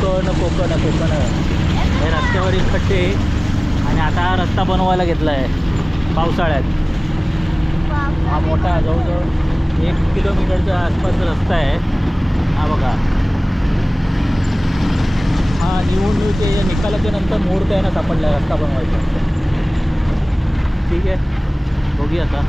कोकण कोकण कोकण हे रस्त्यावरील खड्डे आणि आता हा रस्ता बनवायला घेतला आहे पावसाळ्यात. हा मोठा जवळजवळ एक किलोमीटरच्या आसपास रस्ता आहे. हा बघा. हा निवडणूक ते निकालाच्या नंतर मुहूर्त आहे ना सापडला रस्ता बनवायचा. ठीक आहे. बघूया आता.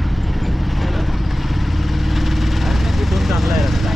तिथून चांगला आहे रस्ता.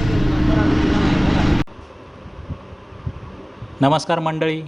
नमस्कार मंडळी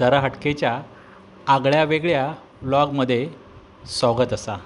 जरा हटकेच्या आगळ्या वेगळ्या व्लॉगमध्ये स्वागत असा.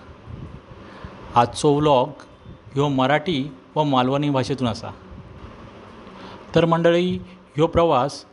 आजचो व्लॉग ह्यो मराठी व मालवणी भाषेतून असा. तर मंडळी ह्यो प्रवास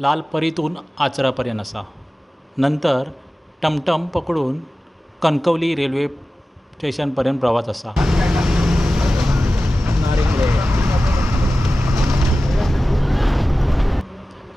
लालपरीतून आचरापर्यंत असा. नंतर टमटम पकडून कणकवली रेल्वे स्टेशनपर्यंत प्रवास असा.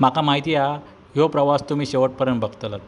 म्हाका माहिती हा ह्यो प्रवास तुम्ही शेवटपर्यंत बघतलात.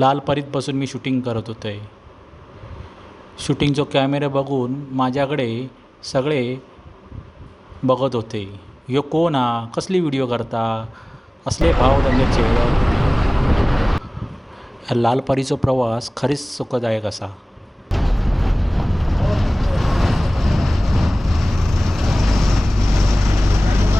लालपरीत बसून मी शूटिंग करत होते. शुटींगचो कॅमेरा बघून माझ्याकडे सगळे बघत होते. ह्यो कोण हा? कसली व्हिडिओ करता? असले भाव त्यांचे चेहऱ्यावर ह्या लालपरीचो प्रवास खरीच सुखदायक असा.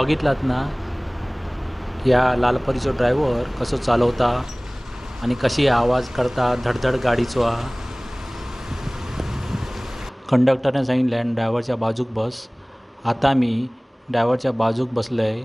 बघितलात ना या लालपरीचो ड्रायव्हर कसो चालवता आणि कशी आवाज करता धडधड गाडीचो हा? कंडक्टरने सांगितलें ड्रायव्हरच्या बाजूक बस. आता मी ड्रायव्हरच्या बाजूक बसलंय.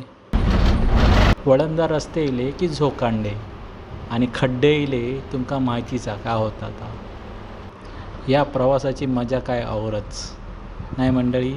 वळणदार रस्ते येले की झोकांडे आणि खड्डे येयले तुमकां माहितीचा काय होता आता या प्रवासाची मजा काय आवरच नाही मंडळी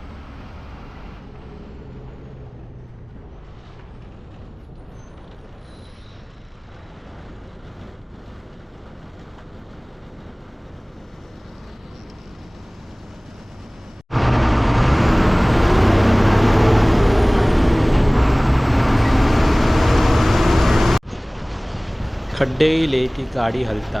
खड्डे ती की गाडी हलता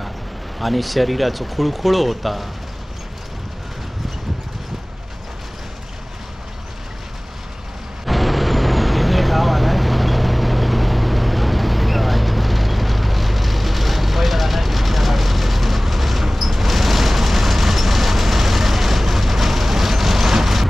आणि शरीराचो खुळखुळ होता.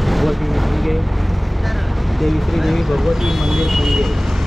भगवती देवी श्री देवी भगवती मंदिर मंदिर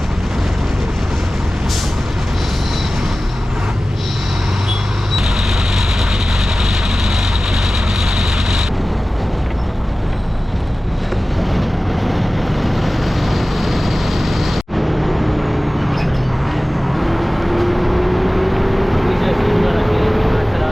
अतिशय सुंदर असे आचरा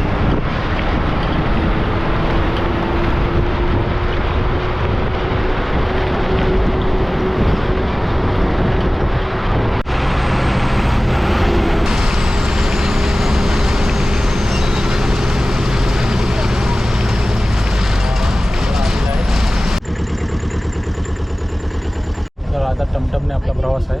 तर आता टमटमने आपला प्रवास आहे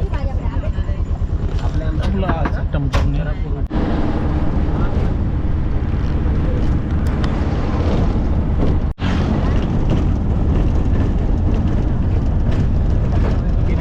आपला आज टमटमने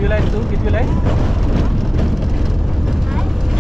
किती आहेस तू? किती आहेस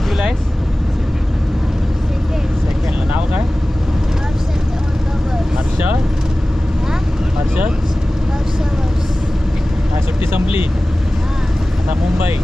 किती आहेस सेकंडला नाव काय? हर्षद. हर्षद? काय सुट्टी संपली? आता मुंबई.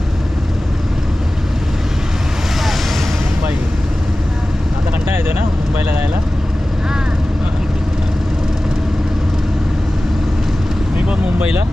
मुंबई. आता कंटाळा येतो ना मुंबईला जायला? मी पण मुंबईला.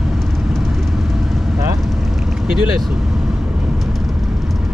हां? कितीला आहेस तू?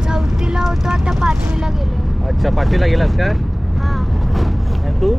चौथीला होतो आता पाचवीला गेलो. अच्छा पाचवीला गेलास का? हा. आणि तू?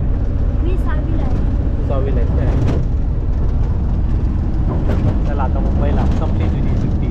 मी सहावीला आहे. तू सहावीला आहेस काय? चला आता मुंबईला. संपली तुझी सुट्टी.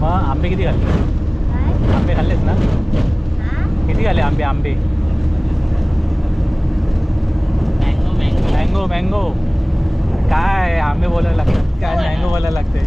मग आंबे किती खाल्ले? काय? आंबे खाल्लेस ना? आंबे आंबे? मँगो मँगो काय आंबे बोलायला लागतात बोलायला लागते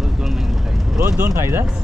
रोज दोन खायचे रोज दोन खायचास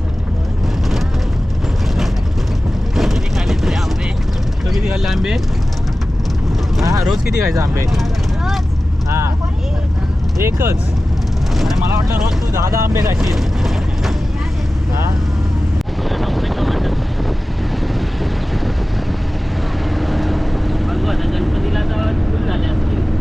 किती खाल्ले तरी आंबे? तो किती खाल्ले आंबे? हां रोज किती खायचा आंबे? हां. एक. एकच. आणि मला वाटलं रोज तू दहा दहा आंबे खाशील. हां?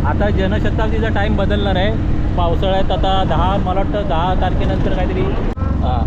आता जनशताब्दीचा टाईम बदलणार आहे. पावसाळ्यात आता दहा मला वाटतं दहा तारखेनंतर काहीतरी हां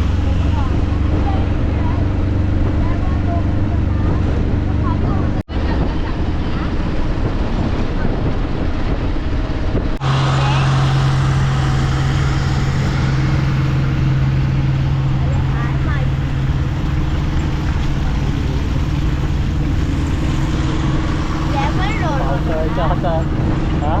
पावसाळ्याच्या हातात हां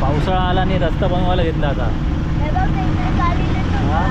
पावसाळा आला आणि रस्ता बनवायला घेतला आता हा?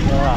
तेव्हा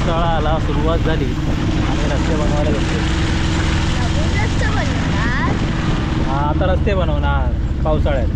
पावसाळा सुरुवात झाली. आणि रस्ते बनवायला घेतले हा आता रस्ते बनवणार पावसाळ्यात.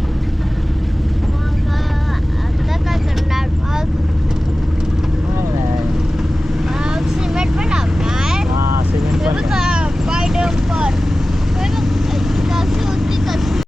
सिमेंट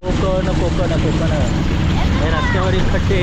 कोकण कोकण कोकण. हे रस्त्यावरील खड्डे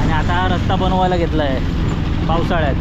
आणि आता रस्ता बनवायला घेतला आहे पावसाळ्यात.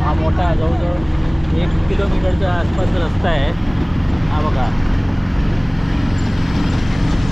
हा मोठा जवळजवळ एक किलोमीटरच्या आसपास रस्ता आहे. हा बघा.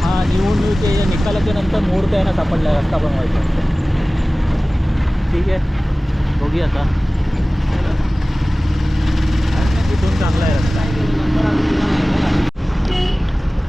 हा निवडणुकीच्या निकालाच्या नंतर मुहूर्त आहे ना सापडला आहे रस्ता बनवायचा. ठीक आहे. बघूया आता. तिथून चांगला आहे रस्ता.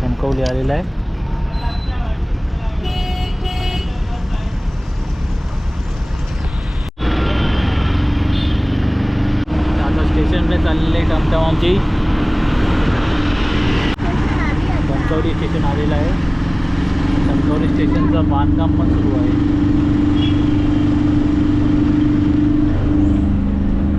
कणकवली आलेला आहे आता चाललेली चाललेले टमटम आमची कणकवली स्टेशन आलेलं आहे. कणकवली स्टेशनचं बांधकाम पण सुरू आहे.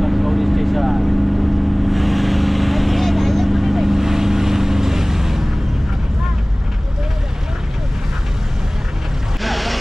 कणकवली स्टेशन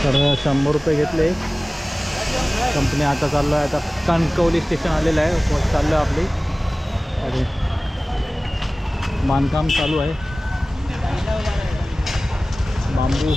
तर शंभर रुपये घेतले. कंपनी आता चाललो आहे आता कणकवली स्टेशन आलेलं आहे. चाललं आहे आपली. अरे. बांधकाम चालू आहे. बांबू.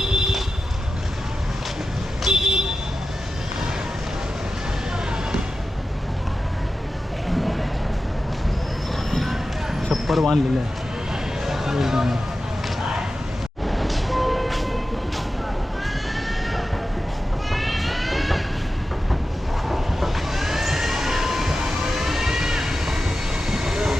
छप्पर बांधलेलं आहे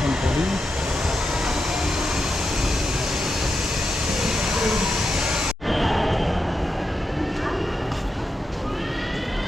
कणकवली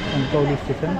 कणकवली स्टेशन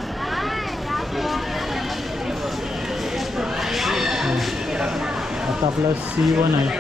हं. आता आपलं सी वन आहे.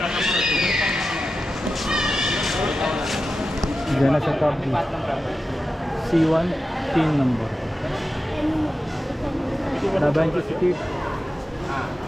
जनशताब्दी सी वन तीन नंबर. डब्यांची तिकीट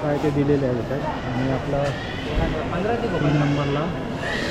काय ते दिलेले आहे त्याच्यात आणि आपला तीन नंबरला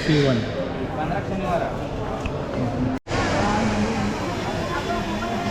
सी वन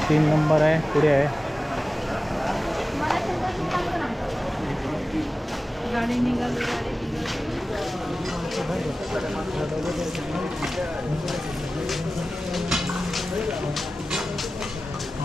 तीन नंबर आहे पुढे आहे.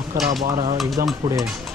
अकरा बारा एकदम पुढे. आहे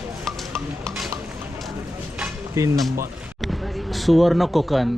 तीन नंबर. सुवर्ण कोकण.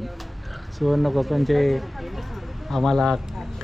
सुवर्ण कोकणचे आम्हाला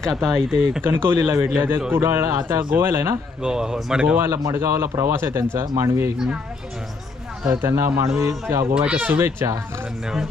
आता इथे कणकवलीला भेटले ते कुडाळ आता गोव्याला आहे ना? गोवा हो गोवाला मडगावला प्रवास आहे त्यांचा मांडवी तर त्यांना मांडवी गोव्याच्या शुभेच्छा. धन्यवाद.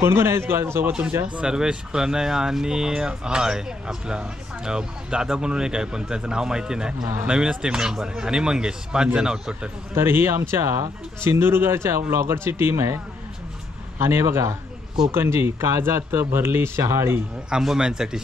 कोण कोण आहेत सोबत तुमच्या? सर्वेश प्रणय आणि हा आहे आपला दादा म्हणून एक आहे पण त्याचं नाव माहिती. नाही. नवीनच टीम मेंबर आहे. आणि मंगेश पाच जण आहोत टोटल तर ही आमच्या सिंधुदुर्गच्या व्लॉगरची टीम आहे. आणि हे बघा कोकणजी काळजात भरली शहाळी. शर्ट आंबासाठी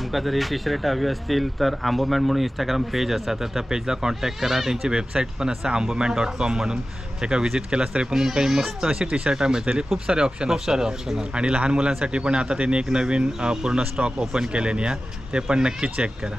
तुमका जर ही टी शर्ट हवी असतील तर आंबोमॅन म्हणून इंस्टाग्राम पेज असतात तर त्या पेजला कॉन्टॅक्ट करा. त्यांची वेबसाईट पण असं आंबोमॅन डॉट कॉम म्हणून. त्याला व्हिजिट केलास तरी पण तुमका ही मस्त अशी टी शर्ट मिळतील. खूप सारे ऑप्शन खूप सारे ऑप्शन आणि लहान मुलांसाठी पण आता त्यांनी एक नवीन पूर्ण स्टॉक ओपन केले आहे. ते पण नक्की चेक करा.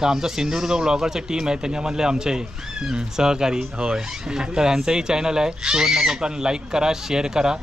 तर आमचा सिंधुदुर्ग व्लॉगरचं टीम आहे त्याच्यामधले आमचे सहकारी. होय. तर ह्यांचंही चॅनल आहे. सुवर्ण कोकण लाईक करा शेअर करा.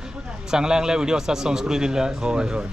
चांगल्या चांगल्या व्हिडिओ असतात संस्कृतीला होय होय.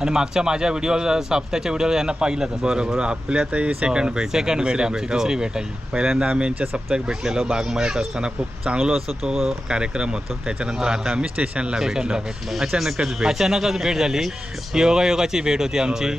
आणि मागच्या माझ्या व्हिडिओ हप्त्याच्या व्हिडिओ यांना असेल. बरोबर आपल्यातही सेकंड भेट सेकंड भेट दुसरी आमची भेट, हो. दुसरी भेट आहे. ही. पहिल्यांदा आम्ही यांच्या सप्ताह भेटलेलो बागमळ्यात असताना. खूप चांगलो असो तो कार्यक्रम होतो. त्याच्यानंतर हा. आता आम्ही स्टेशनला भेटलो. अचानकच भेट. अचानकच भेट झाली. योगायोगाची भेट होती आमची.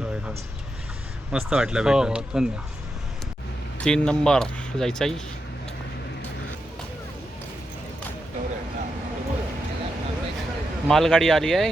मस्त वाटलं हो भेटून. हो धन्यवाद. तीन नंबर. जायचा मालगाडी आली आहे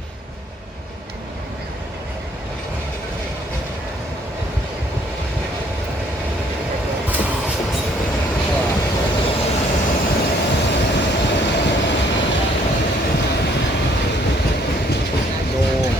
दोन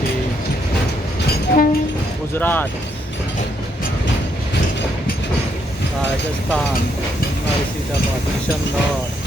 तीन गुजरात राजस्थान मुर्शिदाबाद किशनगड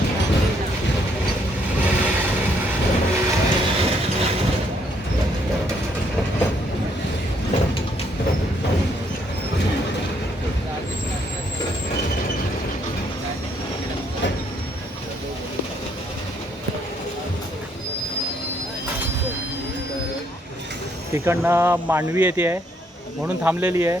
तिकडनं मांडवी येते आहे. म्हणून थांबलेली आहे.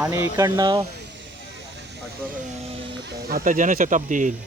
आणि इकडनं आता जनशताब्दी येईल.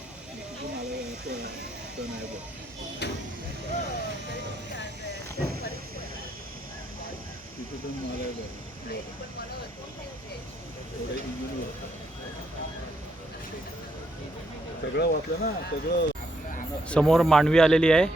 समोर मांडवी आलेली आहे.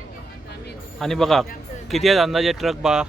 आणि बघा किती आहेत अंदाजे ट्रक बा?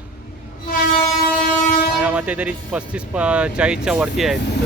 ते तरी पस्तीस प चाळीसच्या वरती आहेत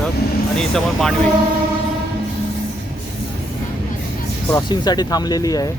आणि समोर मांडवी. क्रॉसिंगसाठी थांबलेली आहे.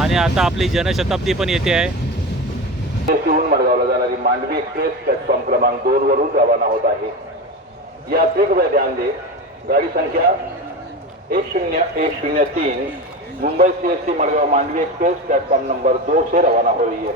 आणि आता आपली जनशताब्दी पण येते आहे. मडगावला जाणारी मांडवी एक्सप्रेस प्लॅटफॉर्म क्रमांक दोन वरून रवाना होत आहे. या ध्यान दे गाडी संख्या एक शून्य एक शून्य तीन Mumbai C S T Madgaon Mandovi express platform number दो से रवाना हो रही है।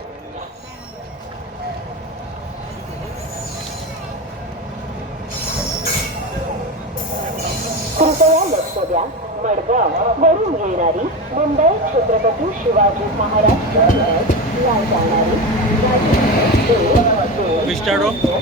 कृपया लक्ष द्या. मडगाव वरून येणारी मुंबई छत्रपती शिवाजी महाराज टर्मिनस ला जाणारी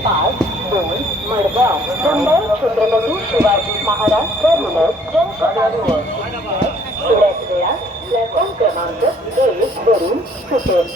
पाच दोन मडगाव मुंबई छत्रपती शिवाजी महाराज टर्मिनस जनशताब्दी. एक्सप्रेस थोड्याच प्लॅटफॉर्म क्रमांक एक वरून सुटेल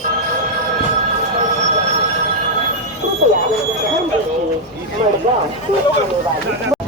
कृपया ध्यान दीजिए मडगाव से होने वाली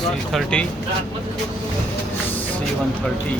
C thirty C one thirty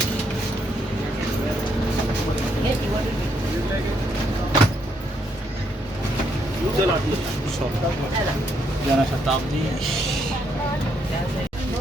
Janshatabdi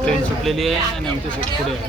train सुटलेली आहे आणि आमची सीट पुढे आहे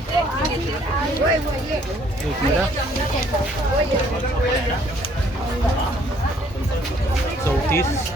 एक मिनिट चौतीस.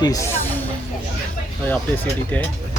तीस. तर आपली सीट इथे आहे.